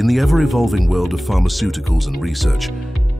In the ever-evolving world of pharmaceuticals and research,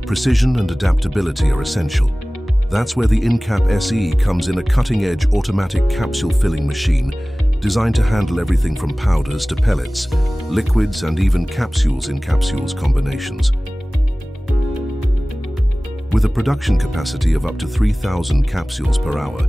precision and adaptability are essential. That's where the InCap SE comes in a cutting-edge automatic capsule filling machine designed to handle everything from powders to pellets, liquids and even capsules in capsules combinations. With a production capacity of up to 3,000 capsules per hour,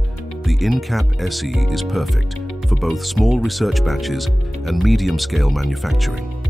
the InCap SE is perfect for both small research batches and medium-scale manufacturing.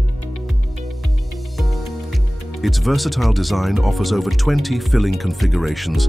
Its versatile design offers over 20 filling configurations,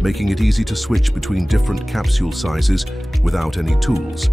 making it easy to switch between different capsule sizes without any tools.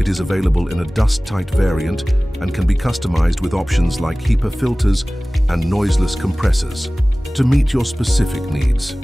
It is available in a dust-tight variant and can be customized with options like HEPA filters and noiseless compressors to meet your specific needs.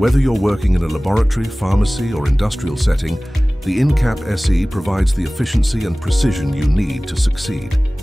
Whether you're working in a laboratory, pharmacy or industrial setting, the InCap SE provides the efficiency and precision you need to succeed.